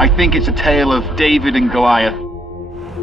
I think it's a tale of David and Goliath.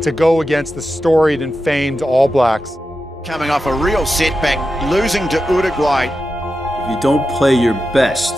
To go against the storied and famed All Blacks. Coming off a real setback, losing to Uruguay. If you don't play your best,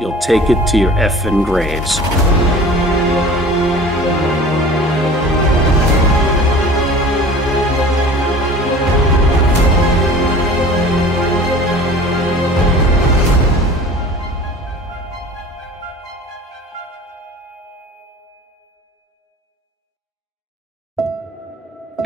you'll take it to your effing graves.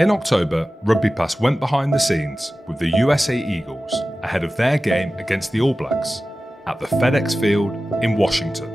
In October, Rugby Pass went behind the scenes with the USA Eagles ahead of their game against the All Blacks at the FedEx Field in Washington.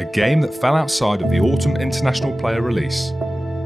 A game that fell outside of the autumn international player release,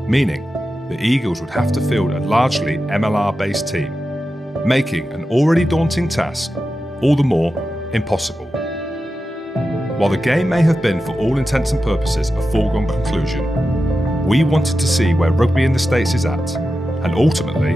meaning the Eagles would have to field a largely MLR based team, making an already daunting task all the more impossible. While the game may have been, for all intents and purposes, a foregone conclusion, we wanted to see where rugby in the States is at, and ultimately,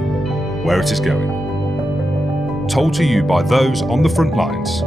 where it is going. Told to you by those on the front lines,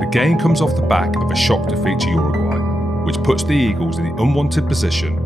the game comes off the back of a shock defeat to Uruguay, which puts the Eagles in the unwanted position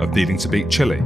of needing to beat Chile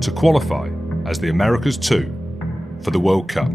to qualify as the Americas 2 for the World Cup.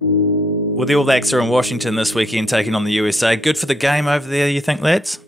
Well, the All Blacks are in Washington this weekend taking on the USA. Good for the game over there, you think, lads?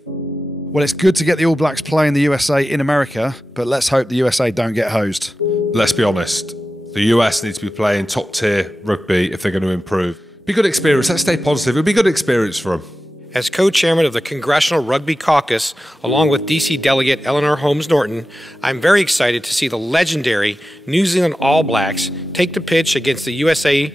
Well, it's good to get the All Blacks playing the USA in America, but let's hope the USA don't get hosed. Let's be honest. The US needs to be playing top tier rugby if they're going to improve. Be good experience. Let's stay positive. It'll be good experience for them. As co chairman of the Congressional Rugby Caucus, along with DC delegate Eleanor Holmes Norton, I'm very excited to see the legendary New Zealand All Blacks take the pitch against the USA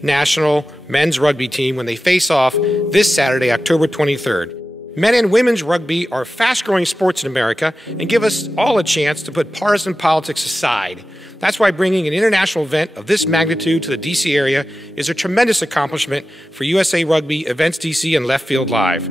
national men's rugby team when they face off this Saturday, October 23rd. Men and women's rugby are fast growing sports in America and give us all a chance to put partisan politics aside. That's why bringing an international event of this magnitude to the DC area is a tremendous accomplishment for USA Rugby, Events DC, and Left Field Live.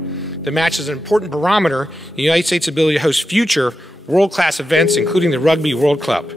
The match is an important barometer in the United States' ability to host future world class events, including the Rugby World Cup.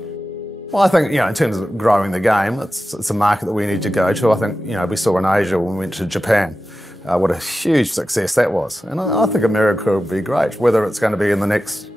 Well, I think, you know, in terms of growing the game, it's, it's a market that we need to go to. I think, you know, we saw in Asia when we went to Japan uh, what a huge success that was. And I, I think America will be great. Whether it's going to be in the next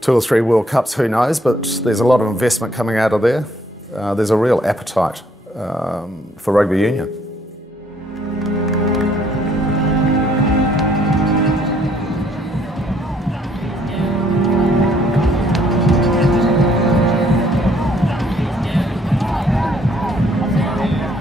two or three World Cups, who knows? But there's a lot of investment coming out of there. Uh, there's a real appetite um, for rugby union.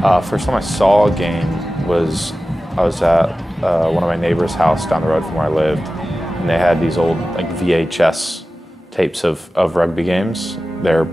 Uh, first time I saw a game was I was at uh, one of my neighbor's house down the road from where I lived, and they had these old like VHS tapes of, of rugby games. Their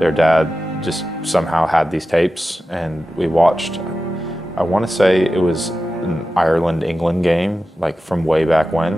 their dad just somehow had these tapes, and we watched. I want to say it was an Ireland England game, like from way back when.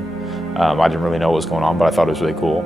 Um, I didn't really know what was going on, but I thought it was really cool.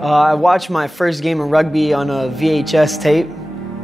Uh, I watched my first game of rugby on a VHS tape,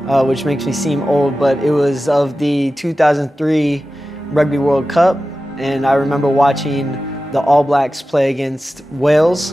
uh, which makes me seem old, but it was of the 2003 Rugby World Cup, and I remember watching the All Blacks play against Wales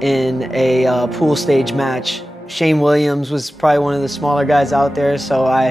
in a uh, pool stage match. Shane Williams was probably one of the smaller guys out there, so I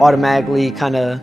automatically kind of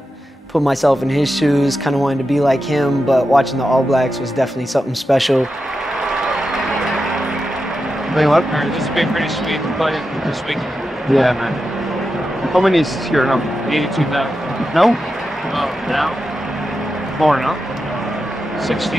put myself in his shoes, kind of wanted to be like him, but watching the All Blacks was definitely something special. Doing what? This has been pretty sweet to play this week. Yeah, man. How many is here now? 82,000. No? Oh, now? More now? 60.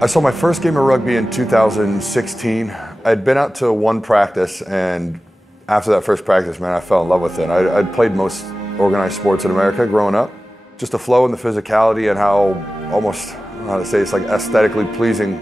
I saw my first game of rugby in 2016. I'd been out to one practice, and after that first practice, man, I fell in love with it. I, would played most organized sports in America growing up. Just the flow and the physicality and how almost, I don't know how to say, it's like aesthetically pleasing.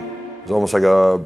It's almost like a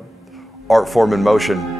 art form in motion.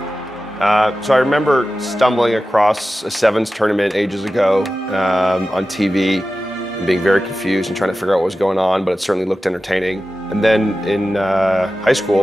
Uh, so I remember stumbling across a sevens tournament ages ago um, on TV and being very confused and trying to figure out what was going on, but it certainly looked entertaining. And then in uh, high school,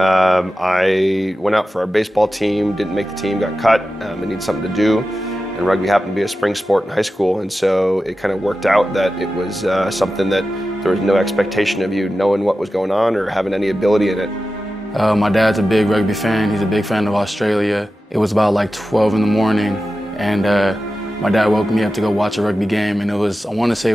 um, I went out for our baseball team, didn't make the team, got cut, um, I needed something to do. And rugby happened to be a spring sport in high school, and so it kind of worked out that it was uh, something that there was no expectation of you knowing what was going on or having any ability in it. Uh, my dad's a big rugby fan. He's a big fan of Australia. It was about like 12 in the morning, and uh, my dad woke me up to go watch a rugby game, and it was, I want to say it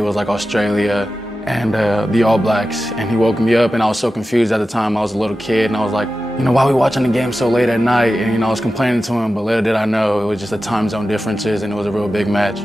was like Australia and uh, the All Blacks, and he woke me up, and I was so confused at the time. I was a little kid, and I was like, you know, why are we watching the game so late at night? And you know, I was complaining to him, but little did I know it was just the time zone differences, and it was a real big match.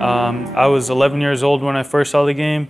Um, I was 11 years old when I first saw the game.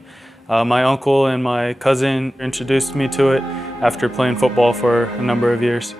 Uh, my uncle and my cousin introduced me to it after playing football for a number of years.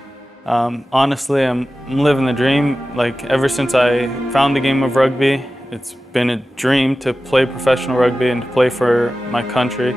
Um, honestly, I'm, I'm living the dream. Like ever since I found the game of rugby, it's been a dream to play professional rugby and to play for my country.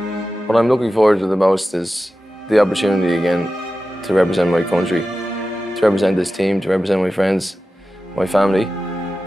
What I'm looking forward to the most is the opportunity again to represent my country, to represent this team, to represent my friends, my family.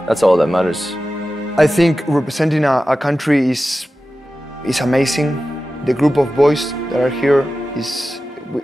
That's all that matters. I think representing a, a country is is amazing. The group of boys that are here is.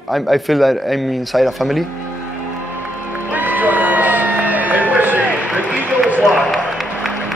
I, I feel that I'm inside a family. in wishing the Eagles luck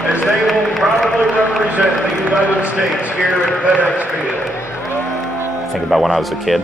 as they will proudly represent the United States here at FedEx Field. I think about when I was a kid,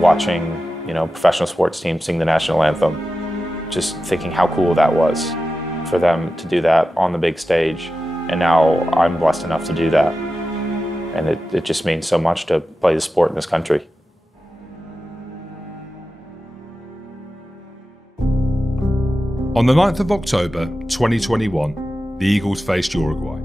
watching you know professional sports teams sing the national anthem, just thinking how cool that was for them to do that on the big stage, and now I'm blessed enough to do that, and it, it just means so much to play the sport in this country. On the 9th of October 2021, the Eagles faced Uruguay.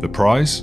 The prize?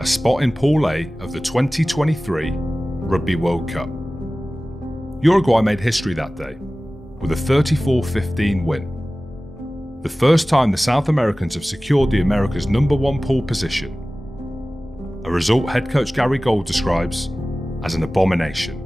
A spot in Pool A of the 2023 Rugby World Cup. Uruguay made history that day with a 34 15 win. The first time the South Americans have secured the America's number one pool position. A result head coach Gary Gold describes as an abomination.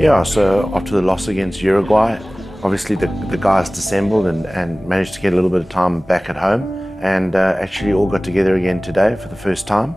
Yeah, so after the loss against Uruguay, obviously the, the guys dissembled and, and managed to get a little bit of time back at home and uh, actually all got together again today for the first time.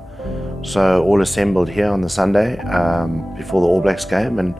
So all assembled here on the Sunday um, before the All Blacks game and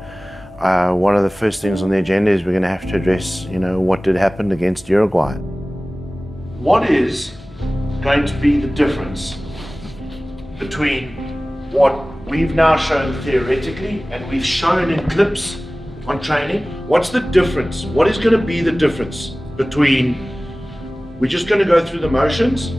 uh, one of the first things on the agenda is we're going to have to address, you know, what did happen against Uruguay. What is going to be the difference between what we've now shown theoretically and we've shown in clips on training? What's the difference? What is going to be the difference between we're just going to go through the motions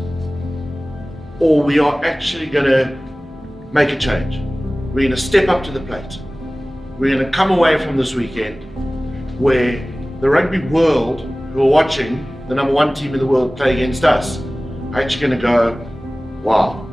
or we are actually going to make a change? We're going to step up to the plate. We're going to come away from this weekend where the rugby world who are watching the number one team in the world play against us are actually going to go, wow,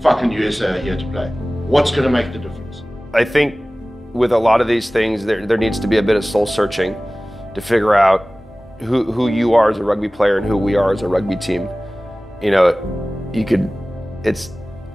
fucking USA are here to play. What's going to make the difference? I think with a lot of these things, there, there needs to be a bit of soul searching to figure out who, who you are as a rugby player and who we are as a rugby team. You know, you could, it's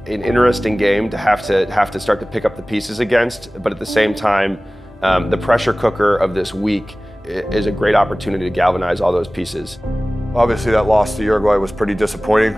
an interesting game to have to have to start to pick up the pieces against, but at the same time, um, the pressure cooker of this week is a great opportunity to galvanize all those pieces. Obviously, that loss to Uruguay was pretty disappointing.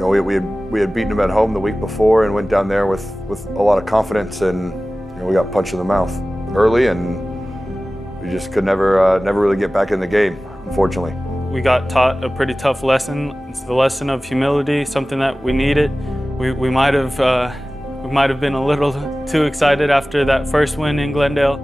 You know, we, we, had, we had beaten them at home the week before and went down there with, with a lot of confidence, and you know, we got punched in the mouth early, and we just could never uh, never really get back in the game, unfortunately. We got taught a pretty tough lesson. It's the lesson of humility, something that we needed. We, we might have uh, we might have been a little too excited after that first win in Glendale.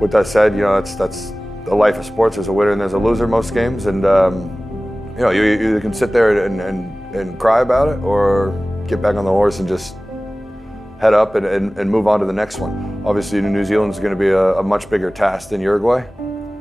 With that said, you know that's that's the life of sports. There's a winner and there's a loser most games, and um, you know you, you either can sit there and, and, and cry about it or get back on the horse and just head up and, and, and move on to the next one. Obviously, New Zealand is going to be a, a, much bigger task than Uruguay,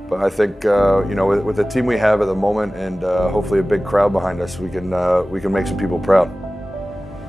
but I think uh, you know with, with, the team we have at the moment and uh, hopefully a big crowd behind us, we can uh, we can make some people proud.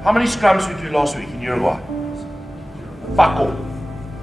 How many scrums did we do last week in Uruguay? Fuck all.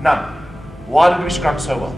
None. Why did we scrum so well?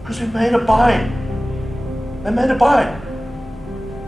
Because we made a bind. They made a bind.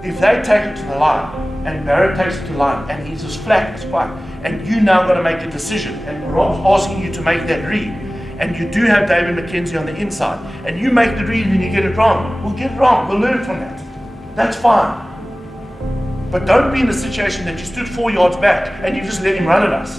If they take it to the line, and Barrett takes it to the line, and he's as flat as fuck, and you now got to make a decision, and Rob's asking you to make that read, and you do have Damian McKenzie on the inside, and you make the read and you get it wrong, we'll get it wrong. We'll learn from that. That's fine. But don't be in a situation that you stood four yards back and you just let him run at us.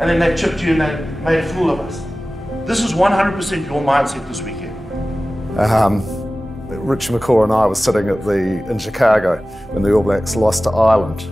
And then they chipped you and they made a fool of us. This is 100% your mindset this weekend. Um, Richie McCaw and I were sitting at the in Chicago when the All Blacks lost to Ireland,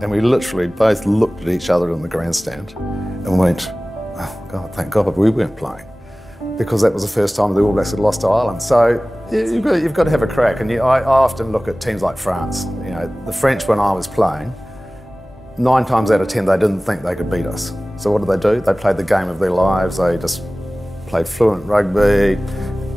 and we literally both looked at each other in the grandstand and went, "Oh God, thank God we weren't playing," because that was the first time the All Blacks had lost to Ireland. So you've, got, you've got to have a crack. And you, I, I often look at teams like France. You know, the French when I was playing, nine times out of ten they didn't think they could beat us. So what did they do? They played the game of their lives. They just played fluent rugby,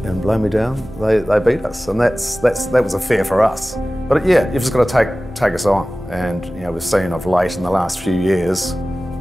and blow me down, they, they beat us, and that's that's that was a fear for us. But yeah, you've just got to take take us on, and you know we've seen of late in the last few years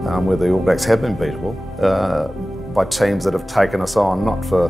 um, where the All Blacks have been beatable uh, by teams that have taken us on, not for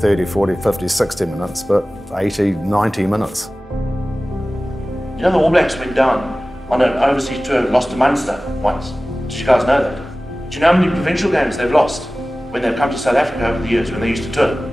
30, 40, 50, 60 minutes, but 80, 90 minutes. You know the All Blacks went down on an overseas tour and lost to Munster once. Did you guys know that? Do you know how many provincial games they've lost when they've come to South Africa over the years when they used to tour?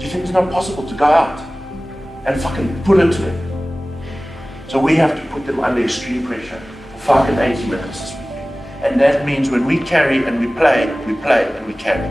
Do you think it's not possible to go out and fucking pull into it to them? So we have to put them under extreme pressure for fucking 80 minutes this week. And that means when we carry and we play, we play and we carry.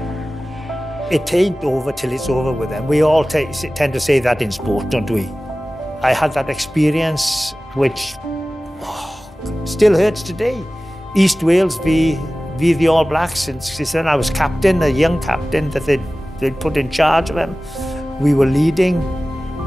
It ain't over till it's over with them. We all tend to say that in sport, don't we? I had that experience which oh, still hurts today. East Wales v, v the All Blacks, and then I was captain, a young captain that they'd, they'd put in charge of him. We were leading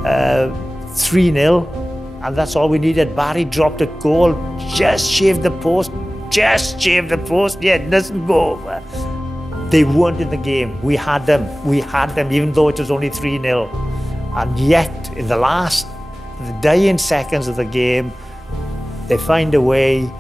uh, 3 0, and that's all we needed. Barry dropped a goal, just shaved the post, just shaved the post, yeah, it doesn't go over. They weren't in the game. We had them. We had them, even though it was only 3 0. And yet, in the last, the dying seconds of the game, they find a way.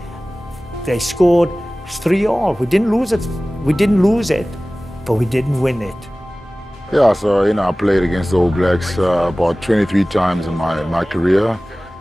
They scored 3 all. We didn't lose it. We didn't lose it, but we didn't win it. Yeah, so you know, I played against the All Blacks uh, about 23 times in my, my career.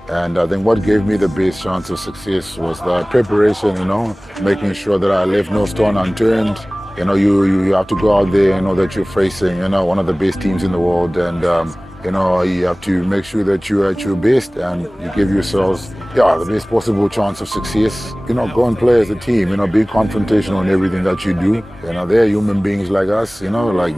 And I think what gave me the best chance of success was the preparation, you know, making sure that I left no stone unturned. You know, you, you have to go out there and know that you're facing, you know, one of the best teams in the world. And, um, you know, you have to make sure that you're at your best and you give yourselves, yeah, the best possible chance of success. You know, go and play as a team, you know, be confrontational in everything that you do. You know, they're human beings like us, you know, like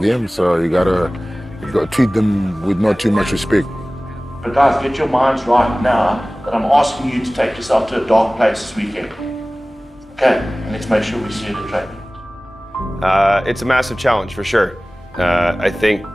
them. So you gotta, you gotta treat them with not too much respect. But guys, get your minds right now that I'm asking you to take yourself to a dark place this weekend. Okay, and let's make sure we see it at training. Uh, it's a massive challenge for sure. Uh, I think,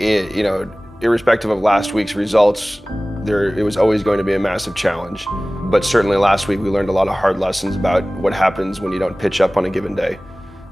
i you know, irrespective of last week's results, there it was always going to be a massive challenge. But certainly last week we learned a lot of hard lessons about what happens when you don't pitch up on a given day.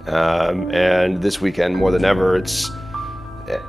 Um, and this weekend, more than ever, it's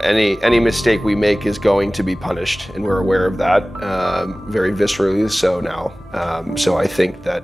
any any mistake we make is going to be punished, and we're aware of that um, very viscerally so now. Um, so I think that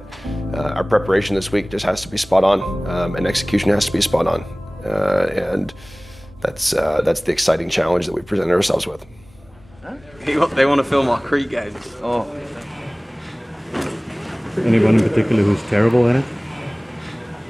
uh, our preparation this week just has to be spot on, um, and execution has to be spot on, uh, and that's uh, that's the exciting challenge that we presented ourselves with. They want to film our Crete games. Oh. Anyone in particular who's terrible at it?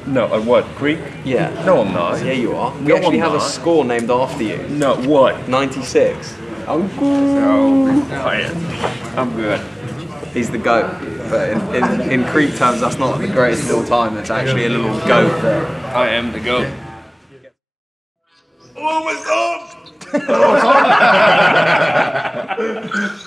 No, at what? Greek? Yeah. No, I'm not. Yeah, you are. We No, actually I'm have a not. score named after you. No, what? 96. Oh, good. quiet. I'm good. He's the GOAT. But in, in, in Crete terms, that's not the greatest of all time. It's actually a little GOAT. I am the GOAT. Oh my god!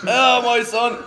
oh, my son.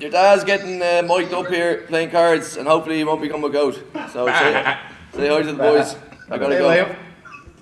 Your dad's getting uh, mic'd up here playing cards, and hopefully he won't become a goat. So say, say hi to the boys. I gotta go. Liam.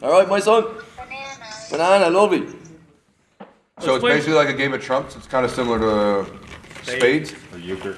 All right, my son. Banana. Banana, lovely. So it's basically like a game of trumps. It's kind of similar to spades or euchre.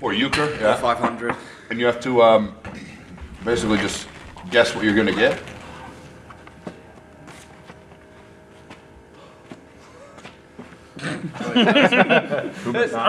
Or euchre, yeah. 500. And you have to um, basically just guess what you're gonna get. I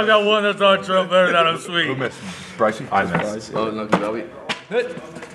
got one that's on Trump better than I'm sweet. Who missed? Bryson? I missed. Oh, no, Bobby.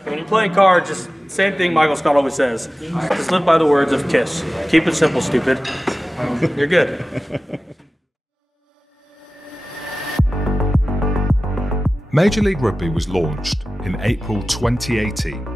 When you're playing cards, just same thing Michael Scott always says. Just live by the words of KISS. Keep it simple, stupid. You're good. Major League Rugby was launched in April 2018.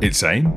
Its aim?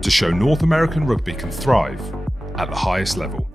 To show North American rugby can thrive at the highest level.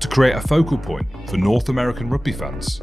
To create a focal point for North American rugby fans,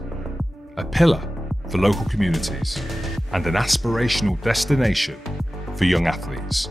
a pillar for local communities, and an aspirational destination for young athletes.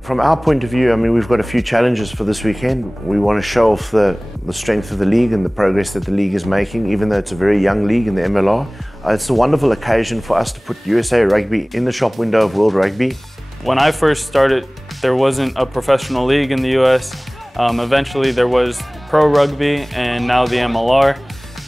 From our point of view, I mean, we've got a few challenges for this weekend. We want to show off the, the strength of the league and the progress that the league is making, even though it's a very young league in the MLR. Uh, it's a wonderful occasion for us to put USA Rugby in the shop window of World Rugby. When I first started there wasn't a professional league in the U.S. Um, eventually, there was pro rugby and now the MLR,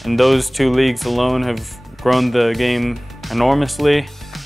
and those two leagues alone have grown the game enormously.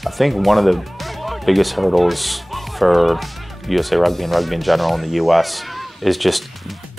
I think one of the biggest hurdles for USA Rugby and rugby in general in the US is just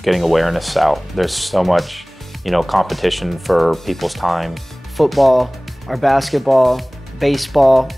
getting awareness out. There's so much, you know, competition for people's time. Football, our basketball, baseball,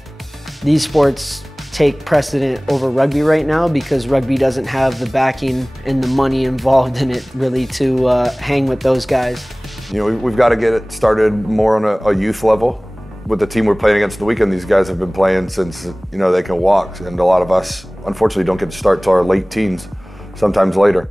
these sports take precedent over rugby right now because rugby doesn't have the backing and the money involved in it really to uh, hang with those guys. You know, we've got to get it started more on a, a youth level. With the team we're playing against the weekend, these guys have been playing since you know they can walk, and a lot of us, unfortunately, don't get to start till our late teens, sometimes later.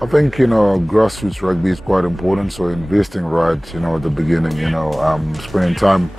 I think you know grassroots rugby is quite important. So investing right, you know, at the beginning, you know, um, spending time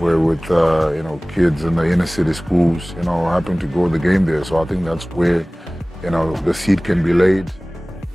where with uh, you know kids in the inner city schools, you know, happen to go to the game there. So I think that's where you know the seed can be laid.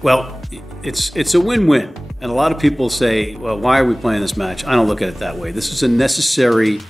Well, it's it's a win-win, and a lot of people say, "Well, why are we playing this match?" I don't look at it that way. This is a necessary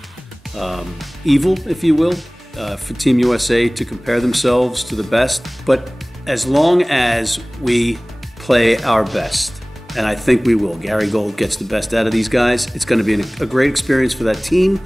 um, evil, if you will, uh, for Team USA to compare themselves to the best. But as long as we play our best, and I think we will. Gary Gold gets the best out of these guys. It's going to be an, a great experience for that team,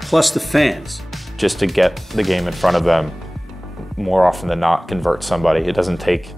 plus the fans. Just to get the game in front of them, more often than not, convert somebody. It doesn't take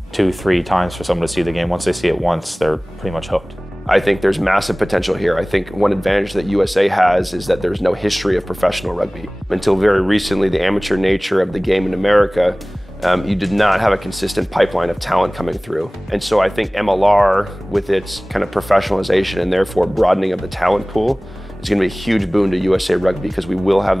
two, three times for someone to see the game. Once they see it once, they're pretty much hooked. I think there's massive potential here. I think one advantage that USA has is that there's no history of professional rugby. Until very recently, the amateur nature of the game in America um, you did not have a consistent pipeline of talent coming through. And so I think MLR, with its kind of professionalization and therefore broadening of the talent pool, is going to be a huge boon to USA Rugby because we will have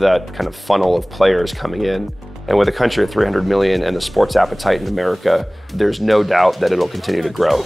that kind of funnel of players coming in. And with a country of 300 million and the sports appetite in America, there's no doubt that it'll continue to grow.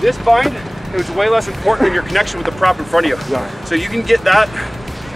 This bind it was way less important than your connection with the prop in front of you. Yeah. So you can get that,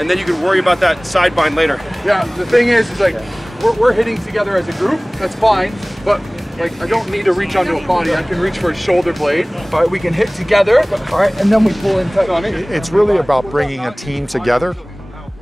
and then you can worry about that side bind later. Yeah, the thing is, is like, we're, we're hitting together as a group, that's fine, but like I don't need to reach onto a body, I can reach for a shoulder blade. All right, we can hit together, all right, and then we pull in tight. It's really about bringing a team together,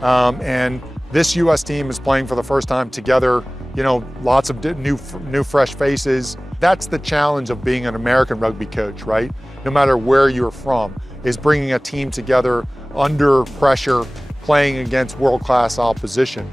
um, and this U.S. team is playing for the first time together. You know, lots of new, new, fresh faces. That's the challenge of being an American rugby coach, right? No matter where you're from, is bringing a team together under pressure, playing against world-class opposition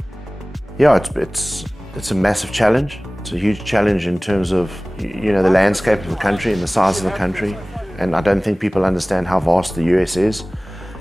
yeah, it's, it's, it's a massive challenge. It's a huge challenge in terms of, you know, the landscape of the country and the size of the country. And I don't think people understand how vast the US is.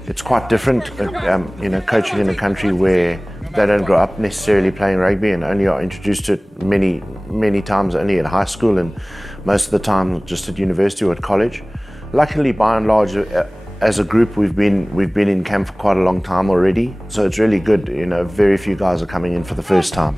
It's quite different, uh, um, you know, coaching in a country where they don't grow up necessarily playing rugby and only are introduced to it many, many times only at high school and most of the time just at university or at college. Luckily, by and large, uh, as a group, we've been we've been in camp for quite a long time already, so it's really good. You know, very few guys are coming in for the first time.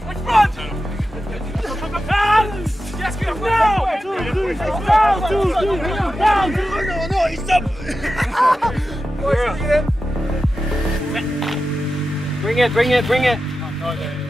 Bring it, bring it, bring it.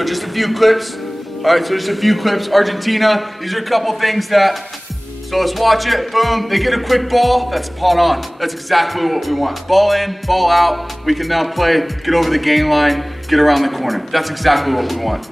So just a few clips. All right, so just a few clips. Argentina, these are a couple things that, so let's watch it, boom. They get a quick ball, that's pot on. That's exactly what we want. Ball in, ball out. We can now play, get over the gain line, get around the corner. That's exactly what we want.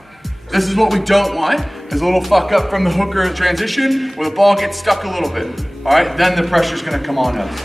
This is what we don't want, is a little fuck up from the hooker transition where the ball gets stuck a little bit. All right, then the pressure's gonna come on us.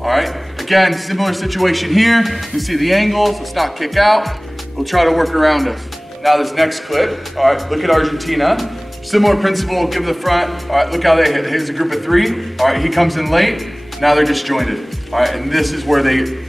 All right, again, similar situation here. You see the angles, let's not kick out. We'll try to work around us. Now this next clip, all right, look at Argentina. Similar principle, give the front. All right, look how they hit. Here's a group of three. All right, he comes in late. Now they're disjointed. All right, and this is where they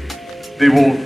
they will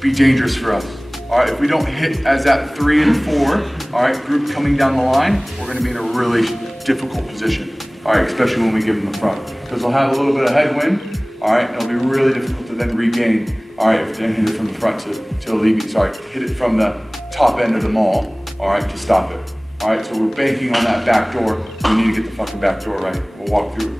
be dangerous for us. All right, if we don't hit as that three and four, all right, group coming down the line, we're gonna be in a really difficult position. All right, especially when we give them the front. Because they'll have a little bit of headwind, all right, it'll be really difficult to then regain. All right, if they hit it from the front to, to alleviate, sorry, hit it from the top end of the maul, all right, to stop it. All right, so we're banking on that back door. We need to get the fucking back door right. We'll walk through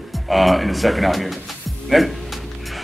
uh, in a second out here. Nick?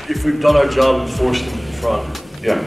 If we've done our job and forced them to the front, yeah.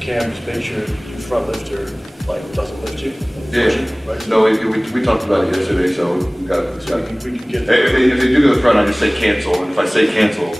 Cam, just make sure your front lifter like doesn't lift you. Yeah. Right. No, we, we, we talked about it yesterday, so we got, we So got we can, we can get. Hey, if they, if they do go to the front, I just say cancel, and if I say cancel,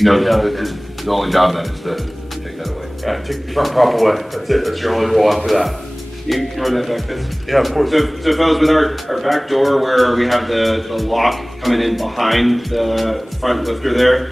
No, his, his only job then is to take that away. Yeah, take the front prop away. That's it. That's your only role after that. You you run that back? Yeah, of course. So, so fellas, with our, our back door where we have the, the lock coming in behind the front lifter there,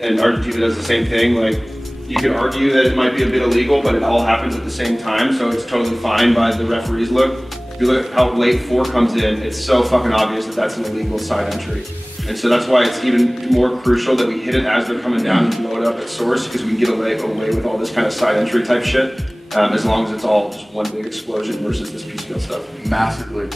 and Argentina does the same thing, like, you could argue that it might be a bit illegal, but it all happens at the same time, so it's totally fine by the referee's look. If you look at how late four comes in, it's so fucking obvious that that's an illegal side entry. And so that's why it's even more crucial that we hit it as they're coming down and blow it up at source, because we can get away, away with all this kind of side entry type shit, um, as long as it's all just one big explosion versus this piecemeal stuff. Massively,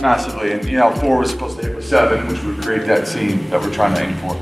massively. And you know, four was supposed to hit with seven, which would create that scene that we're trying to aim for.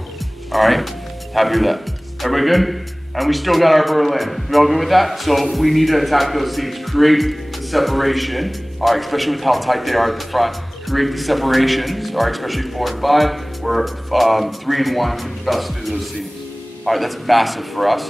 All right? Happy with that. Everybody good? And we still got our Berlin. We all good with that? So we need to attack those seams, create the separation, all right, especially with how tight they are at the front. Create the separations, all right, especially four and five, where um, three and one can best do those seams. All right, that's massive for us.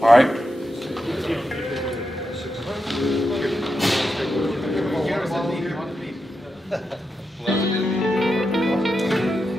All right?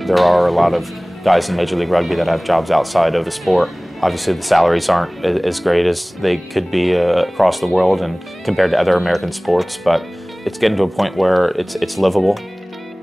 There are a lot of guys in Major League Rugby that have jobs outside of the sport. Obviously, the salaries aren't as great as they could be uh, across the world and compared to other American sports, but it's getting to a point where it's, it's livable.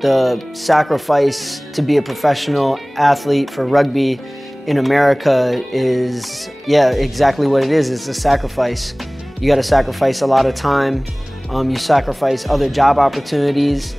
The sacrifice to be a professional athlete for rugby in America is, yeah, exactly what it is. It's a sacrifice. You got to sacrifice a lot of time. Um, you sacrifice other job opportunities.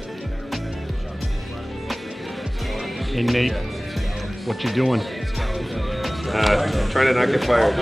Hey Nate, what you doing? Uh, trying to not get fired.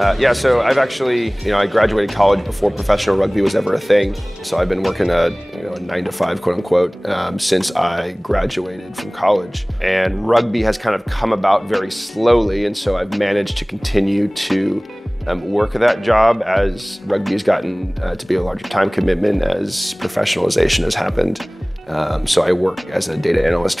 Uh, yeah, so I've actually, you know, I graduated college before professional rugby was ever a thing. So I've been working a, you know, a nine to five, quote unquote, um, since I graduated from college. And rugby has kind of come about very slowly, and so I've managed to continue to um, work that job as rugby has gotten uh, to be a larger time commitment as professionalization has happened. Um, so I work as a data analyst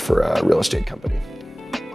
for a real estate company.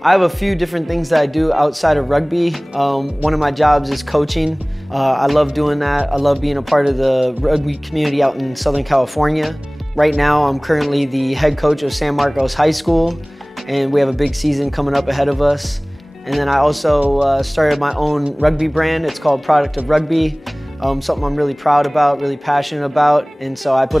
I have a few different things that I do outside of rugby. Um, one of my jobs is coaching. Uh, I love doing that. I love being a part of the rugby community out in Southern California. Right now, I'm currently the head coach of San Marcos High School, and we have a big season coming up ahead of us. And then I also uh, started my own rugby brand. It's called Product of Rugby. Um, something I'm really proud about, really passionate about, and so I put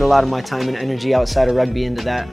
a lot of my time and energy outside of rugby into that.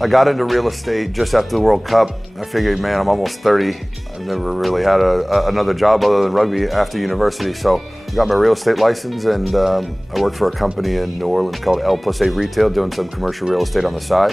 I got into real estate just after the World Cup. I figured, man, I'm almost 30. I've never really had a, a, another job other than rugby after university. So I got my real estate license and um, I worked for a company in New Orleans called L Plus A Retail doing some commercial real estate on the side.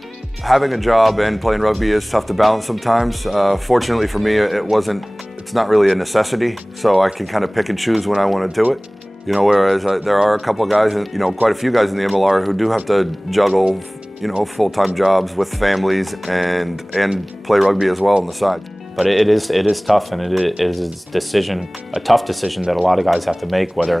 Having a job and playing rugby is tough to balance sometimes. Uh, fortunately for me, it wasn't, it's not really a necessity. So I can kind of pick and choose when I want to do it. You know, whereas uh, there are a couple of guys, and you know, quite a few guys in the MLR who do have to juggle, you know, full-time jobs with families and and play rugby as well on the side. But it is it is tough, and it is a decision, a tough decision that a lot of guys have to make whether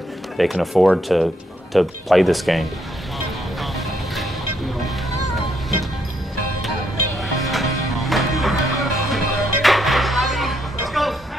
they can afford to to play this game.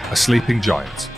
A sleeping giant.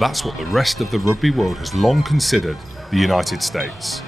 That's what the rest of the rugby world has long considered the United States.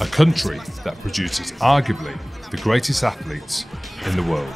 A country that produces arguably the greatest athletes in the world.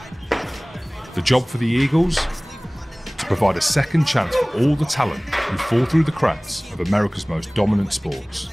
The job for the Eagles? To provide a second chance for all the talent who fall through the cracks of America's most dominant sports.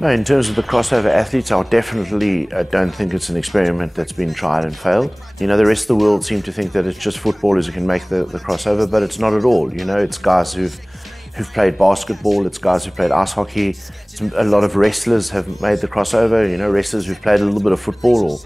No, in terms of the crossover athletes, I definitely uh, don't think it's an experiment that's been tried and failed. You know, the rest of the world seem to think that it's just footballers who can make the, the crossover, but it's not at all. You know, it's guys who've who've played basketball, it's guys who've played ice hockey. It's a lot of wrestlers have made the crossover. You know, wrestlers who've played a little bit of football, or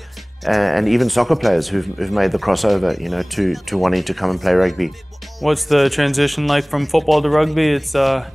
uh, and even soccer players who've, who've made the crossover. You know, to to wanting to come and play rugby. What's the transition like from football to rugby? It's uh,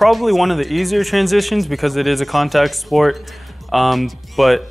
probably one of the easier transitions because it is a contact sport, um, but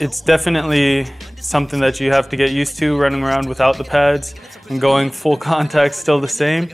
it's definitely something that you have to get used to running around without the pads and going full contact still the same.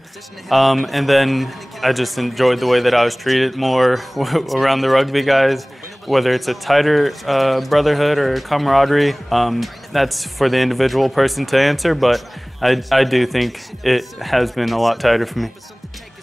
Um, and then I just enjoyed the way that I was treated more around the rugby guys, whether it's a tighter uh, brotherhood or camaraderie. Um, that's for the individual person to answer, but I, I do think it has been a lot tighter for me.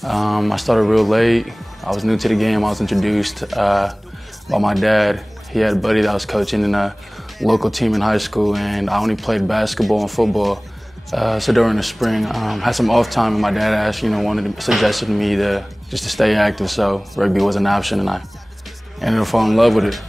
Um, I started real late. I was new to the game. I was introduced uh, by my dad. He had a buddy that was coaching in a local team in high school, and I only played basketball and football. Uh, so during the spring, um, had some off time, and my dad asked, you know, wanted to, suggested to me to just to stay active. So rugby was an option, and I ended up falling in love with it.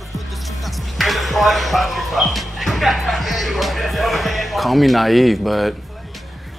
Call me naive, but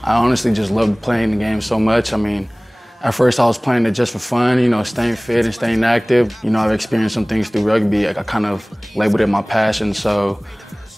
I honestly just loved playing the game so much. I mean, at first I was playing it just for fun, you know, staying fit and staying active. You know, I've experienced some things through rugby. I kind of labeled it my passion. So,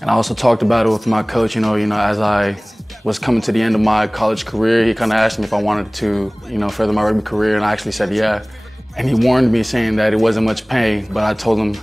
and I also talked about it with my coach, you know, you know, as I was coming to the end of my college career, he kind of asked me if I wanted to, you know, further my rugby career, and I actually said yeah. And he warned me saying that it wasn't much pay, but I told him, you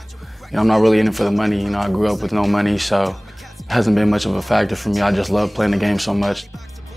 know, I'm not really in it for the money. You know, I grew up with no money, so it hasn't been much of a factor for me. I just love playing the game so much.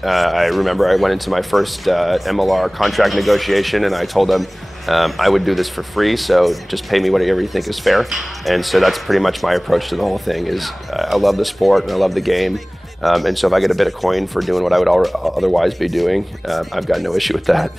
Uh, I remember I went into my first uh, MLR contract negotiation and I told them um, I would do this for free, so just pay me whatever you think is fair. And so that's pretty much my approach to the whole thing is uh, I love the sport and I love the game. Um, and so if I get a bit of coin for doing what I would otherwise be doing, uh, I've got no issue with that.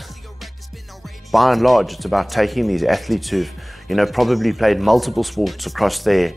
By and large, it's about taking these athletes who've, you know, probably played multiple sports across their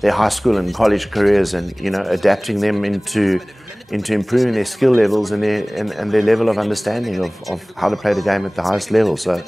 their high school and college careers, and you know, adapting them into into improving their skill levels and their and, and their level of understanding of, of how to play the game at the highest level. So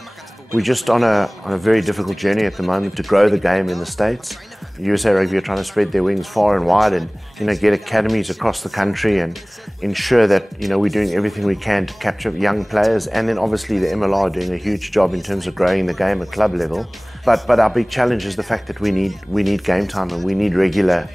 we're just on a on a very difficult journey at the moment to grow the game in the States. USA Rugby are trying to spread their wings far and wide and you know get academies across the country and ensure that you know we're doing everything we can to capture young players and then obviously the MLR are doing a huge job in terms of growing the game at club level. But but our big challenge is the fact that we need we need game time and we need regular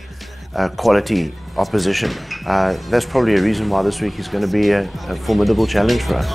uh, quality opposition. Uh, that's probably a reason why this week is going to be a, a formidable challenge for us.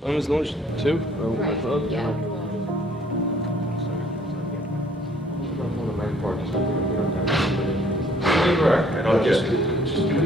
When was launched? Two? Oh, yeah.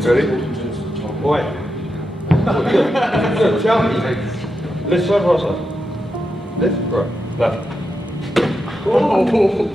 Ready? Boy. Tell me. Left side, right side. Left, right. Left. Oh!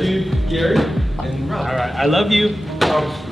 You, Gary, and Rob. All right, I love you.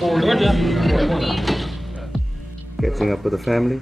Georgia. Catching up with the family?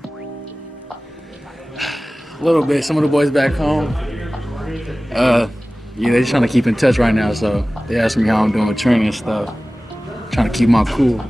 A little bit. Some of the boys back home. Uh, yeah, they're trying to keep in touch right now, so they ask me how I'm doing with training and stuff. Trying to keep my cool.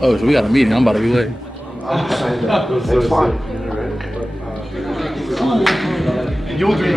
Oh, so we got a meeting. I'm about to be late. That's fine. You'll do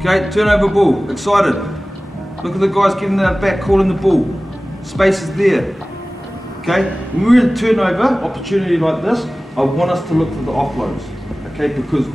Okay, turnover ball, excited. Look at the guys getting that back, calling the ball. Space is there. Okay, when we're in turnover, opportunity like this, I want us to look for the offloads. Okay, because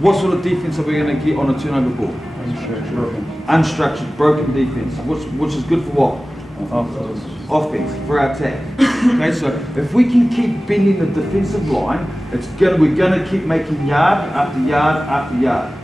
what sort of defense are we going to get on a turnover ball? Unstructured, Unstructured broken defense, which, which is good for what? Offense. Offense, for our attack. okay, so if we can keep bending the defensive line, it's gonna, we're going to keep making yard after yard after yard.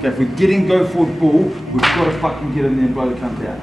Okay, if we're getting go forward ball, we've got to fucking get in there and blow the cunt out.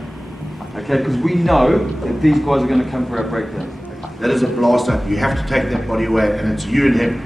Okay, because we know that these guys are going to come for our breakdowns. That is a blast up. You have to take that body away, and it's you and him.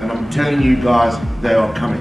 And I'm telling you guys, they are coming.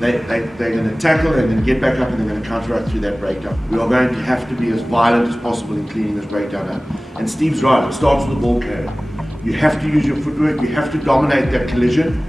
They, they, they're going to tackle, going to get back up, and they're going to counteract through that breakdown. We are going to have to be as violent as possible in cleaning this breakdown out. And Steve's right, it starts with the ball carrier. You have to use your footwork, you have to dominate that collision,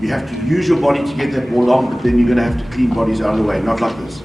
you have to use your body to get that ball long, but then you're going to have to clean bodies out of the way, not like this.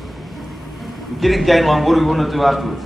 We're getting gain line, what do we want to do afterwards?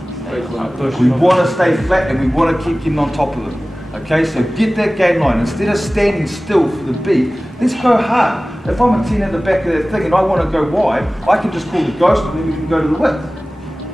We want to stay flat and we want to keep getting on top of them. Okay, so get that gain line. Instead of standing still for the beat, let's go hard. If I'm a 10 at the back of that thing and I want to go wide, I can just call the ghost and then we can go to the width.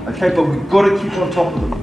Okay, but we've got to keep on top of them.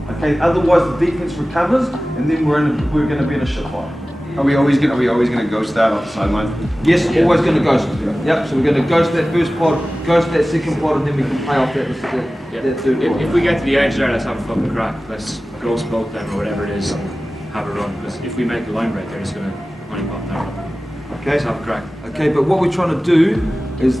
Okay, otherwise the defense recovers and then we're, in a, we're going to be in a shit fight. Are we always gonna, are we always going to ghost that off the sideline? Yes, always going to ghost. Yep, so we're going to ghost that first pod, ghost that second pod, and then we can play off that, that, Yeah. that third If, pod. if we get to the edge there, let's have a fucking crack. Let's ghost both them or whatever it is and have a run. Because if we make a line break, they're just going to money pop that run. Okay. Let's have a crack. Okay, but what we're trying to do is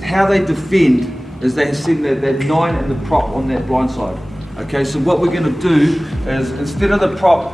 how they defend is they have seen that, that nine and the prop on that blind side. Okay, so what we're going to do is instead of the prop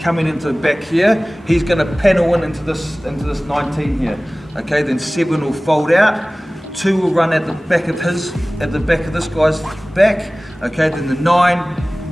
coming into back here, he's going to panel in into this into this 19 here. Okay, then seven will fold out. Two will run at the back of his, at the back of this guy's back. Okay, then the nine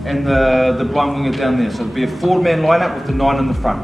and the the blind winger down there. So it'll be a four-man lineup with the nine in the front.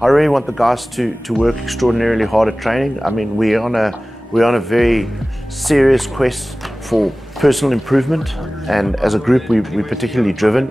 I really want the guys to, to work extraordinarily hard at training. I mean, we're on a we're on a very serious quest for personal improvement, and as a group, we, we're particularly driven.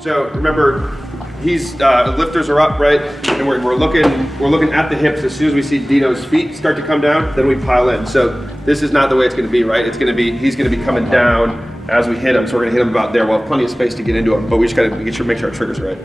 So remember, he's uh, lifters are up, right? And we're, we're looking we're looking at the hips. As soon as we see Dino's feet start to come down, then we pile in. So this is not the way it's going to be, right? It's going to be he's going to be coming down as we hit him. So we're going to hit him about there. We'll have plenty of space to get into him, but we just got to sure make sure our triggers are right.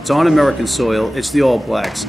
It's on American soil. It's the All Blacks.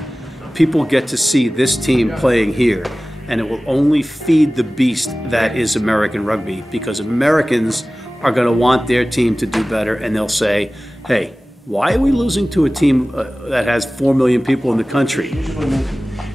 People get to see this team playing here, and it will only feed the beast that is American rugby because Americans are going to want their team to do better, and they'll say, hey, why are we losing to a team uh, that has 4 million people in the country?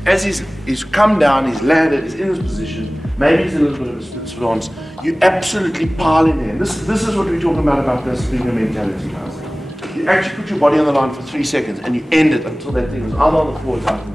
As he's, he's come down, he's landed, he's in his position, maybe he's a little bit of a split stance, you absolutely pile in there. This, this is what we're talking about about this being a mentality, guys. You actually put your body on the line for three seconds and you end it until that thing is either on the floor or out.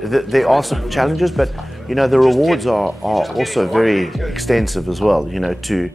There there are some challenges, but you know the rewards are, are also very extensive as well. You know to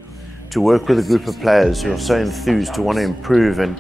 to work with a group of players who are so enthused to want to improve, and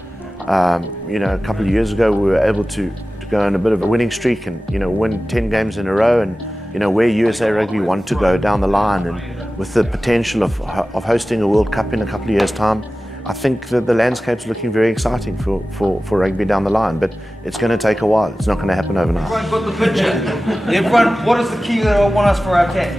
um, you know a couple of years ago we were able to, to go on a bit of a winning streak and you know win ten games in a row, and you know where USA Rugby want to go down the line, and with the potential of of hosting a World Cup in a couple of years' time. I think that the landscape's looking very exciting for, for, for rugby down the line, but it's going to take a while. It's not going to happen overnight. Everyone got the picture. Everyone, what is the key that I want us for our attack?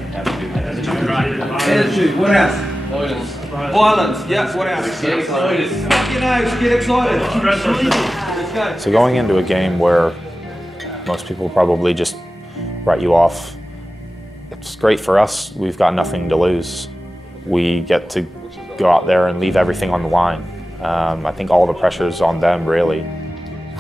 Attitude. What else? Violence. Violence. Yeah. What else? Get excited. Fucking hell, get excited. Let's go. So going into a game where most people probably just write you off, it's great for us. We've got nothing to lose. We get to go out there and leave everything on the line. Um, I think all the pressure's on them, really.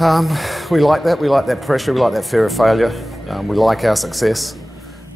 Um, we like that. We like that pressure. We like that fear of failure. Um, we like our success.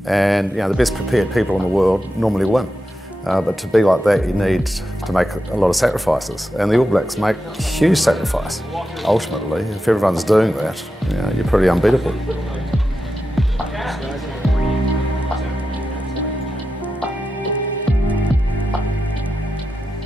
And you know, the best prepared people in the world normally win. Uh, but to be like that, you need to make a lot of sacrifices. And the All Blacks make huge sacrifice. Ultimately, if everyone's doing that, you know, you're pretty unbeatable.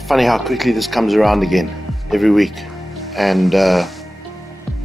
funny how quickly this comes around again every week. And uh,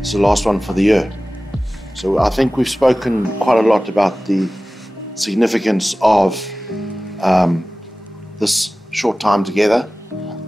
it's the last one for the year. So I think we've spoken quite a lot about the significance of um, this short time together,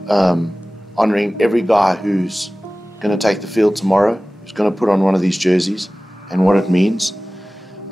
um, honouring every guy who's going to take the field tomorrow, who's going to put on one of these jerseys, and what it means.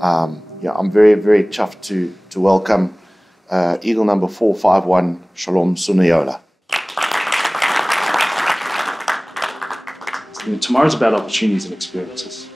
Um, yeah, I'm very, very chuffed to, to welcome uh, Eagle number 451, Shalom Suniula. You know, tomorrow's about opportunities and experiences,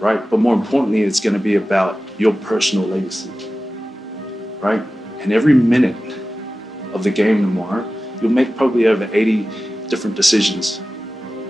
right? But more importantly, it's going to be about your personal legacy, right? And every minute of the game tomorrow, you'll make probably over 80 different decisions,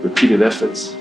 repeated efforts,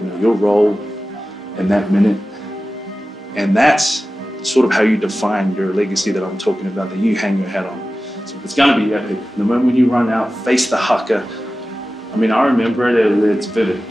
you know, your role in that minute. And that's sort of how you define your legacy that I'm talking about, that you hang your hat on. So it's going to be epic. The moment when you run out, face the haka. I mean, I remember it, it's vivid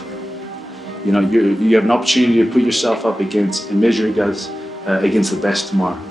you know, you, you have an opportunity to put yourself up against and measure against, uh, against the best tomorrow,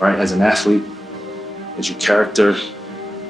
right? As an athlete, as your character,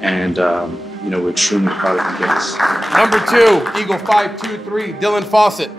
and um, you know, we're extremely proud of you guys. Number two, Eagle 523, Dylan Fawcett.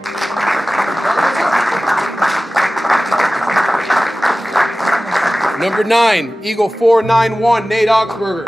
Number nine, Eagle 491, Nate Augspurger.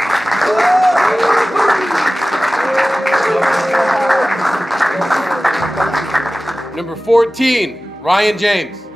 Number 14, Ryan James.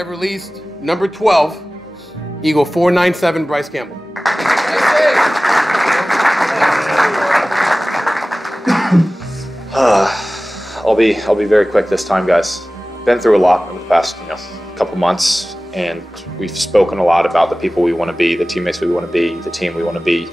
Last but number 12, Eagle 497, Bryce Campbell. Uh, I'll be I'll be very quick this time, guys. Been through a lot in the past, you know, couple months, and we've spoken a lot about the people we want to be, the teammates we want to be, the team we want to be,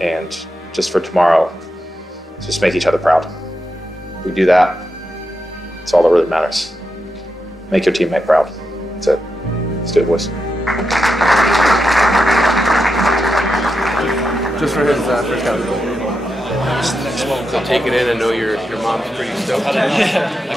and just for tomorrow, just make each other proud. If we do that, it's all that really matters. Make your teammate proud. That's it. Let's do it, boys. Just for his uh, first count. So take it in. I know your your mom's pretty stoked. I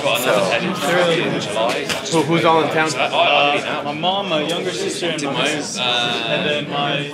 got another Who, who's all in town? Uh, my mom, my younger sister, and my and then my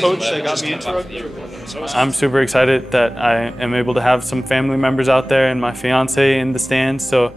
coach that got me into. I'm super excited that I am able to have some family members out there and my fiance in the stands. So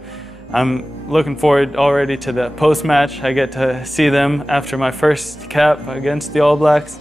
I'm looking forward already to the post match. I get to see them after my first cap against the All Blacks.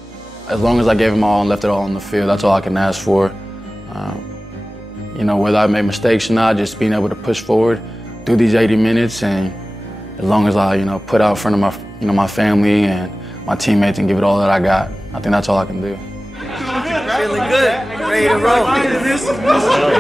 As long as I gave them all and left it all on the field, that's all I can ask for. Um, you know, whether I made mistakes or not, just being able to push forward through these 80 minutes, and as long as I, you know, put out in front of my, you know, my family and my teammates and give it all that I got, I think that's all I can do. Feeling good, ready to roll.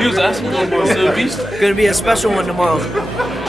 He was asking for more service. Gonna be a special one tomorrow.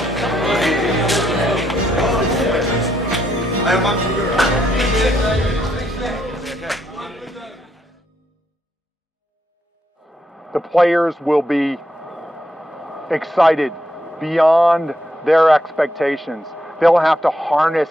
The players will be excited beyond their expectations. They'll have to harness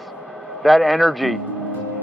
that energy.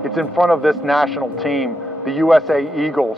It's in front of this national team, the USA Eagles,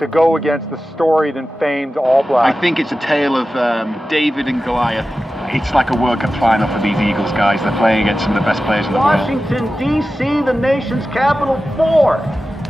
to go against the storied and famed All Blacks. I think it's a tale of um, David and Goliath. It's like a World Cup final for these Eagles guys. They're playing against some of the best players in the world. Washington, D.C., the nation's capital, four.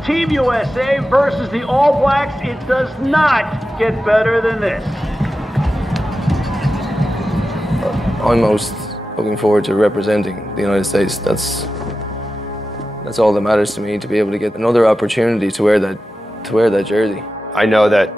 Team USA versus the All Blacks. It does not get better than this. I'm most looking forward to representing the United States. That's that's all that matters to me to be able to get another opportunity to wear that to wear that jersey. I know that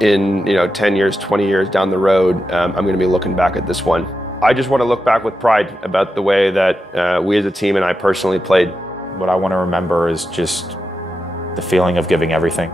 in you know 10 years, 20 years down the road, um, I'm going to be looking back at this one. I just want to look back with pride about the way that uh, we as a team and I personally played. What I want to remember is just the feeling of giving everything,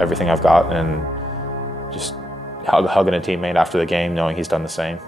everything I've got, and just hug, hugging a teammate after the game, knowing he's done the same.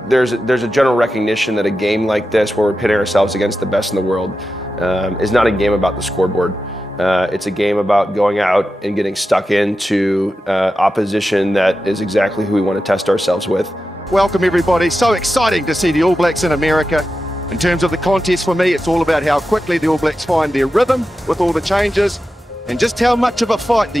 There's there's a general recognition that a game like this, where we're pitting ourselves against the best in the world, um, is not a game about the scoreboard. Uh, it's a game about going out and getting stuck into uh, opposition that is exactly who we want to test ourselves with. Welcome, everybody. So exciting to see the All Blacks in America. In terms of the contest for me, it's all about how quickly the All Blacks find their rhythm with all the changes and just how much of a fight the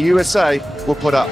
USA will put up.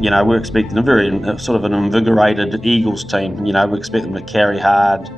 You know, we're expecting a very sort of an invigorated Eagles team. You know, we expect them to carry hard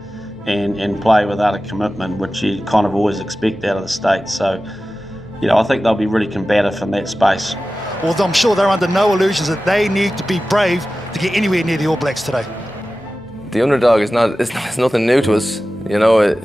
and, and play without a commitment, which you kind of always expect out of the States. So, you know, I think they'll be really combative in that space. Well, I'm sure they're under no illusions that they need to be brave to get anywhere near the All Blacks today. The underdog is not it's, it's nothing new to us. You know, it,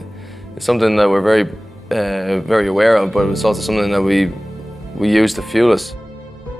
it's something that we're very uh, very aware of, but it's also something that we we use to fuel us.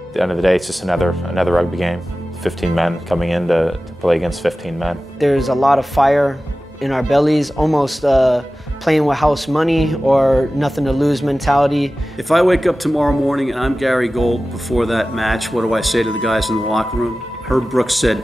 At the end of the day, it's just another another rugby game. 15 men coming in to, to play against 15 men. There's a lot of fire in our bellies, almost uh, playing with house money or nothing to lose mentality. If I wake up tomorrow morning and I'm Gary Gold before that match, what do I say to the guys in the locker room? Herb Brooks said,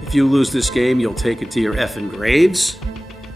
if you lose this game, you'll take it to your effing graves.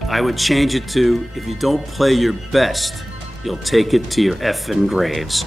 I would change it to, if you don't play your best, you'll take it to your effing graves.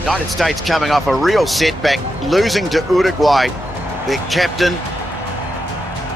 United States coming off a real setback, losing to Uruguay. Their captain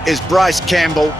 is Bryce Campbell.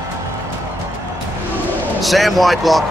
Sam Whitelock,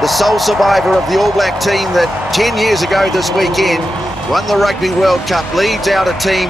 the sole survivor of the All Black team that 10 years ago this weekend won the Rugby World Cup, leads out a team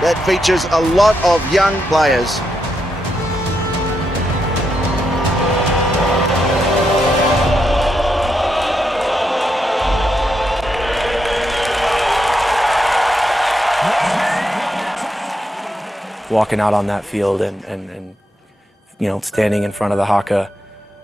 that features a lot of young players. Walking out on that field and, and, and you know, standing in front of the haka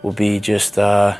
will be just uh,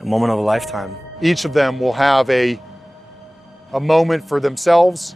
a moment of a lifetime. Each of them will have a, a moment for themselves,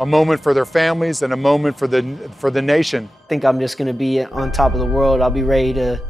a moment for their families, and a moment for the, for the nation. I think I'm just going to be on top of the world. I'll be ready to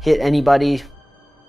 hit anybody.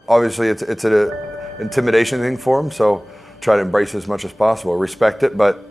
Obviously, it's, it's an intimidation thing for them, so try to embrace it as much as possible. Respect it, but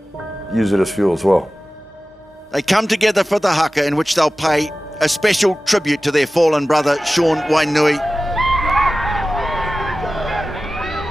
use it as fuel as well. They come together for the haka in which they'll pay a special tribute to their fallen brother, Sean Wainui.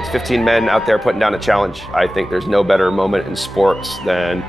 It's 15 men out there putting down a challenge. I think there's no better moment in sports than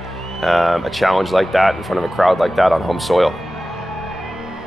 um, a challenge like that in front of a crowd like that on home soil.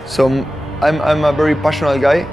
So I'm, I'm a very passionate guy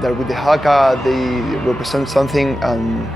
that with the Haka they represent something and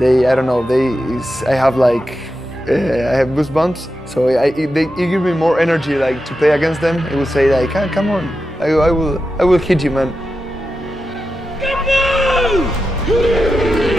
they I don't know they is, I have like uh, I have goosebumps. So I, it, they, it me more energy like to play against them. It will say like ah, come on. I, I will I will hit you man. A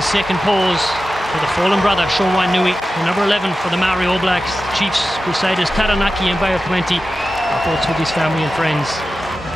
11 second pause for the fallen brother, Sean Wainui, the number 11 for the Maori All Blacks, Chiefs, Crusaders, Taranaki and Bay of Plenty. Our thoughts with his family and friends.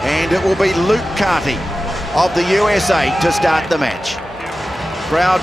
And it will be Luke Carty of the USA to start the match. Crowd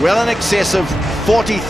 well in excess of 40,000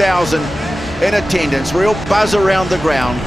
in attendance. Real buzz around the ground.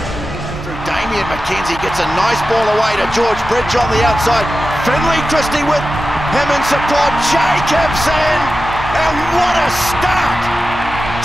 Damian McKenzie gets a nice ball away to George Bridge on the outside. Finlay Christie with him in support. Jacobson! And what a start!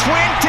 29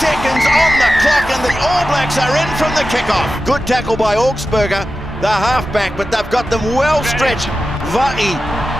seconds on the clock and the All Blacks are in from the kickoff. Good tackle by Augspurger, the halfback, but they've got them well stretched. Vaa'i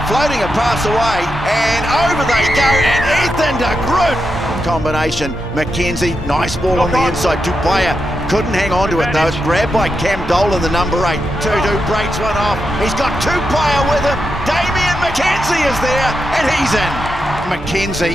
floating a pass away and over they go and Ethan de Groot. Combination, McKenzie, nice ball on the inside. Tupaea couldn't hang on to it though. It's grabbed by Cam Dolan, the number eight. Tutu breaks one off. He's got Tupaea with him. Damian McKenzie is there and he's in. McKenzie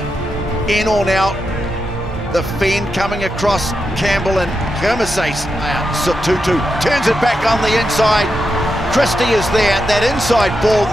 in or out. The Finn coming across Campbell and Hermeses. So Tutu turns it back on the inside. Christie is there. That inside ball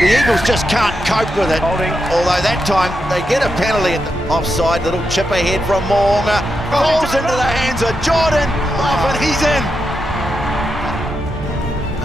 the Eagles just can't cope with it. Although that time they get a penalty at the offside. Little chip ahead from Mo'unga. Falls into the hands of Jordan. Off and he's in.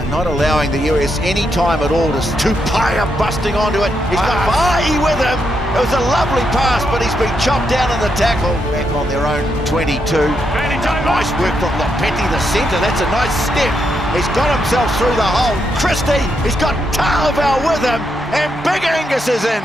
They're not allowing the US any time at all. Just Tupaea busting onto it. He's got Vaa'i with him. It was a lovely pass, but he's been chopped down in the tackle. Back on their own 22. Nice work from Lopeti, the centre. That's a nice step. He's got himself through the hole. Christie, he's got Ta'avao with him, and Big Angus is in.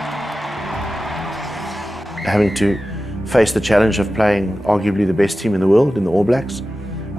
Having to face the challenge of playing arguably the best team in the world in the All Blacks.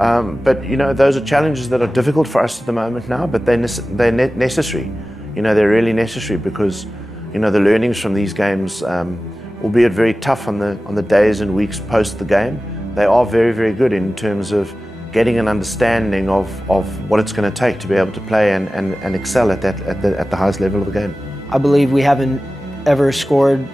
Um, but you know, those are challenges that are difficult for us at the moment now, but they're, they're ne- necessary. You know, they're really necessary because you know the learnings from these games, um, albeit very tough on the on the days and weeks post the game, they are very very good in terms of getting an understanding of, of what it's going to take to be able to play and, and, and excel at that at the, at the highest level of the game. I believe we haven't ever scored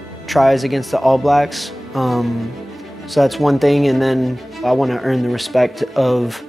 tries against the All Blacks. Um, so that's one thing. And then I want to earn the respect of,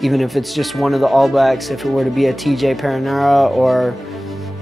even if it's just one of the All Blacks, if it were to be a TJ Perenara or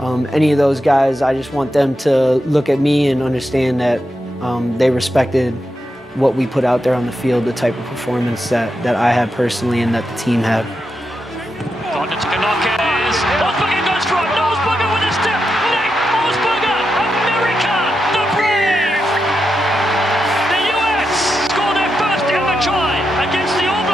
um, any of those guys, I just want them to look at me and understand that um, they respected what we put out there on the field, the type of performance that, that I had personally and that the team had.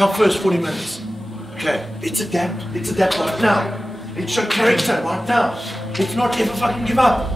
Tough first 40 minutes. Okay, let's adapt. Let's adapt right now. It's your character right now. Let's not ever fucking give up.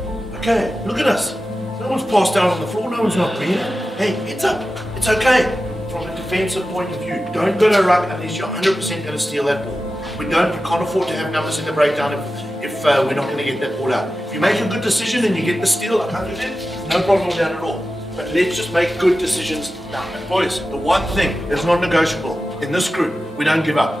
Okay, look at us. No one's passed out on the floor, no one's not breathing. Hey, it's up. It's okay. From a defensive point of view, don't go to a ruck unless you're 100% going to steal that ball. We don't, we can't afford to have numbers in the breakdown if, if uh, we're not going to get that ball out. If you make a good decision and you get the steal like 100, no problem that at all. But let's just make good decisions now. And boys, the one thing that's not negotiable in this group, we don't give up.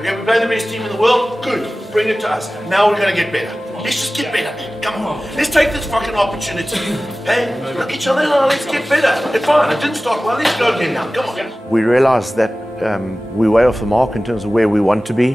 Okay, we play the best team in the world, good. Bring it to us. Now we're going to get better. Let's just get better. Come on. Let's take this fucking opportunity. Hey, look each other now. Let's get better. It's fine. It didn't start well. Let's go again now. Come on. We realize that um, we're way off the mark in terms of where we want to be.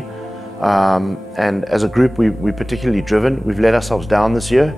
Um, and as a group, we, we're particularly driven. We've let ourselves down this year.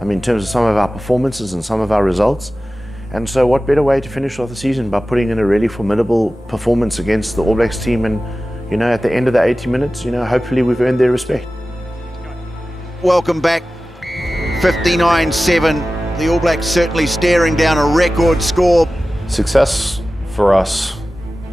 I mean, in terms of some of our performances and some of our results. And so, what better way to finish off the season by putting in a really formidable performance against the All Blacks team? And, you know, at the end of the 80 minutes, you know, hopefully we've earned their respect. Welcome back. 59 7. The All Blacks certainly staring down a record score. Success for us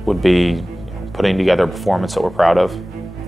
would be putting together a performance that we're proud of,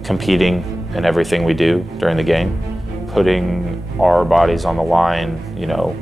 competing in everything we do during the game, putting our bodies on the line, you know,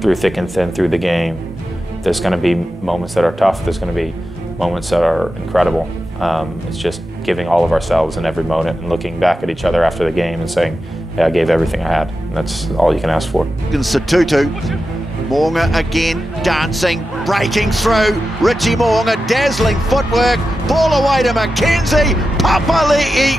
through thick and thin through the game. There's going to be moments that are tough. There's going to be moments that are incredible. Um, it's just giving all of ourselves in every moment and looking back at each other after the game and saying, hey, I gave everything I had. And that's all you can ask for. And Sotutu. Mo'unga again dancing, breaking through. Richie Mo'unga, dazzling footwork. Ball away to McKenzie. Papali'i.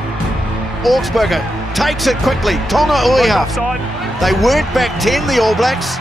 Augspurger takes it quickly. Tonga Uiha. They weren't back 10, the All Blacks.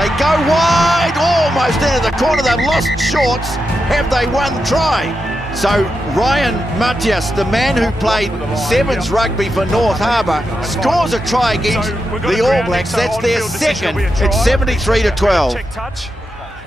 They go wide, almost into the corner. They've lost shorts. Have they won try? So Ryan Matyas, the man who played sevens rugby for North Harbour, scores a try against the All Blacks. That's their second. It's 73 to 12.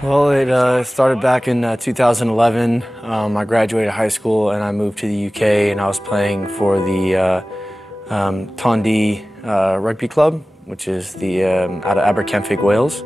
Well, it uh, started back in uh, 2011. Um, I graduated high school and I moved to the UK and I was playing for the uh, um, Tondu uh, Rugby Club, which is the um, out of Aberkenfig, Wales.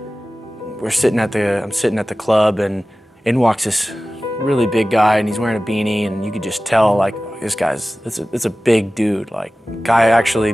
We're sitting at the I'm sitting at the club and in walks this really big guy and he's wearing a beanie and you could just tell like this guy's it's a, it's a big dude. Like guy actually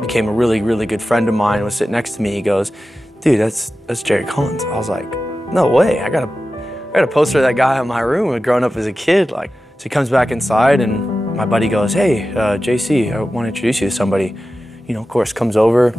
became a really really good friend of mine was sitting next to me. He goes dude that's that's Jerry Collins. I was like no way. I got a I got a poster of that guy in my room growing up as a kid. Like so he comes back inside and my buddy goes hey uh, JC I want to introduce you to somebody. You know of course comes over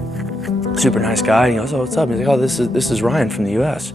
super nice guy and he goes oh what's up he's like oh this is this is Ryan from the US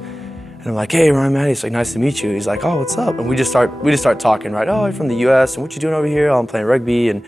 and I'm like, hey, Ryan Matty. It's like, nice to meet you. He's like, oh, what's up? And we just start, we just start talking, right? Oh, I'm from the U.S. and what you doing over here? Oh, I'm playing rugby. And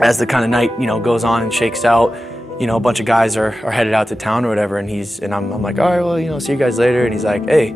as the kind of night, you know, goes on and shakes out, you know, a bunch of guys are, are headed out to town or whatever. And he's, and I'm, I'm like, all right, well, you know, see you guys later. And he's like, hey,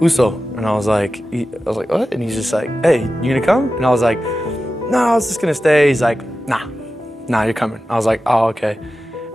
Uso. And I was like, I was like, what? And he's just like, hey, you gonna come? And I was like, no, I was just gonna stay. He's like, nah, nah, you're coming. I was like, oh, okay.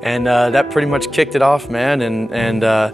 And uh, that pretty much kicked it off, man. And, and, uh,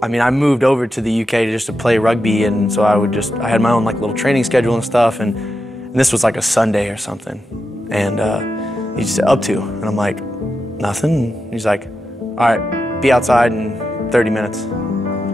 I mean, I moved over to the UK just to play rugby, and so I would just, I had my own like little training schedule and stuff, and, and this was like a Sunday or something. And uh, he just up to? And I'm like, nothing. He's like, all right, be outside in 30 minutes.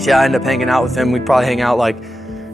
So yeah, I end up hanging out with him. We'd probably hang out like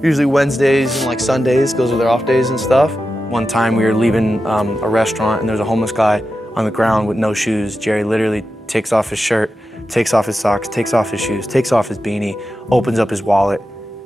usually Wednesdays and like Sundays, goes with their off days and stuff. One time we were leaving um, a restaurant and there's a homeless guy on the ground with no shoes. Jerry literally takes off his shirt takes off his socks, takes off his shoes, takes off his beanie, opens up his wallet,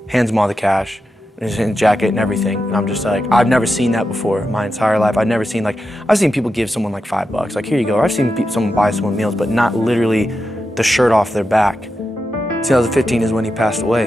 hands him all the cash, his jacket and everything. And I'm just like, I've never seen that before my entire life. I've never seen like, I've seen people give someone like five bucks, like here you go. I've seen someone buy someone meals, but not literally the shirt off their back. 2015 is when he passed away.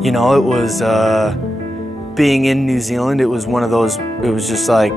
You know, it was uh, being in New Zealand. It was one of those. It was just like,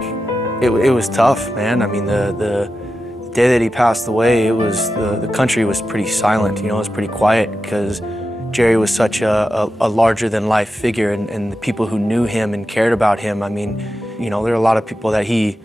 it, it was tough, man. I mean, the the the day that he passed away, it was the, the country was pretty silent. You know, it was pretty quiet because Jerry was such a, a, a larger than life figure, and, and, the people who knew him and cared about him. I mean, you know, there are a lot of people that he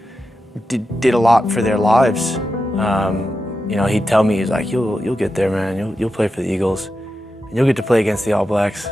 did, did a lot for their lives. Um, you know, he'd tell me, he's like, "You'll you'll get there, man. You'll you'll play for the Eagles, and you'll get to play against the All Blacks."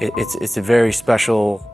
It, it's it's a very special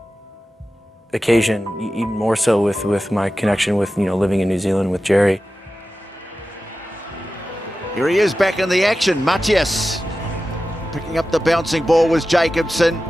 occasion, even more so with with my connection with you know living in New Zealand with Jerry. Here he is back in the action. Matyas picking up the bouncing ball was Jacobson.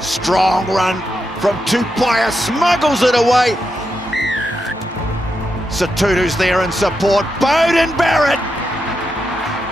Strong run from Tupaea, smuggles it away. Sotutu's there in support. Beauden Barrett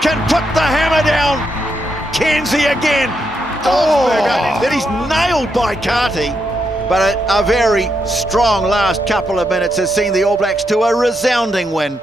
can put the hammer down. Kenzie again. Oh, then he's nailed by Carty. But a, a very strong last couple of minutes has seen the All Blacks to a resounding win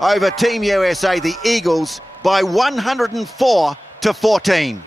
over Team USA, the Eagles, by 104 to 14.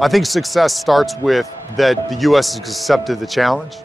I think success starts with that the U.S. has accepted the challenge,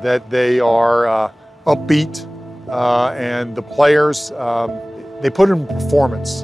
that they are uh, upbeat, uh, and the players, um, they put in performance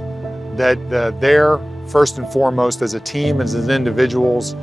that uh, they're first and foremost as a team, as individuals,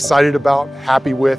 excited about, happy with,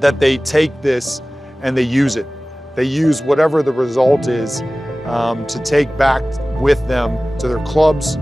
that they take this and they use it. They use whatever the result is um, to take back with them to their clubs,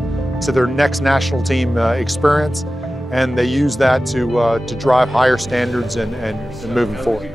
to their next national team uh, experience, and they use that to, uh, to drive higher standards and, and, and moving forward.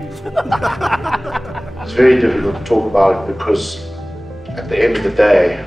It's very difficult to talk about it because at the end of the day,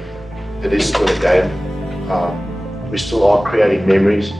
it is still a game. Um, we still are creating memories.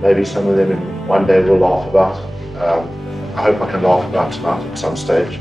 Maybe some of them in one day we'll laugh about. Um, I hope I can laugh about tonight at some stage.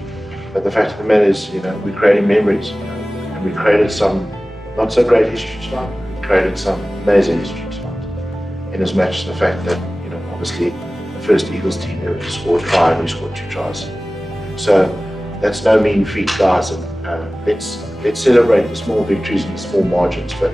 But the fact of the matter is, you know, we're creating memories. And we created some not so great history tonight. We created some amazing history tonight. In as much as the fact that, you know, obviously the first Eagles team ever to score a try and we scored two tries. So that's no mean feat, guys. And uh, let's let's celebrate the small victories and the small margins. But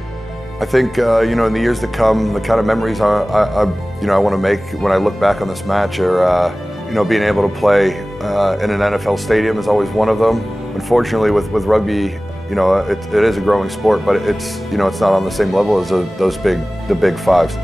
I think uh, you know in the years to come, the kind of memories I, I, I you know I want to make when I look back on this match are uh, you know being able to play uh, in an NFL stadium is always one of them. Unfortunately, with with rugby, you know it, it is a growing sport, but it's you know it's not on the same level as a, those big the big fives.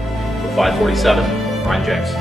547, Ryan Jenks.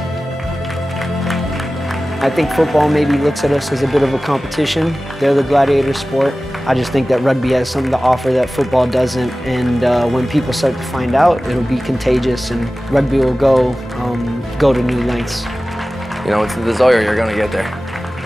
I think football maybe looks at us as a bit of a competition. They're the gladiator sport. I just think that rugby has something to offer that football doesn't. And uh, when people start to find out, it'll be contagious and rugby will go, um, go to new lengths. You know, it's the desire, you're going to get there.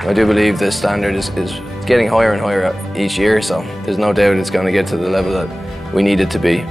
I do believe the standard is, is getting higher and higher each year, so there's no doubt it's going to get to the level that we need it to be.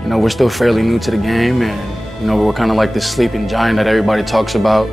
You know, we're still fairly new to the game, and, you know, we're kind of like this sleeping giant that everybody talks about.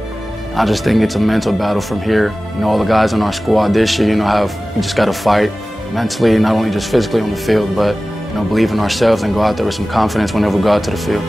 I just think it's a mental battle from here. You know, all the guys on our squad this year, you know, have we just got to fight mentally, not only just physically on the field, but you know, believe in ourselves and go out there with some confidence whenever we go out to the field.